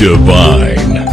Divine.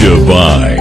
Divine.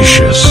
Delicious.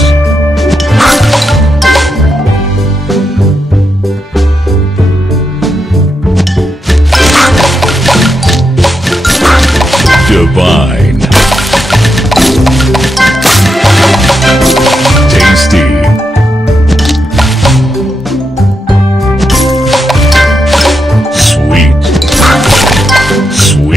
Divine.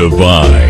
Divine.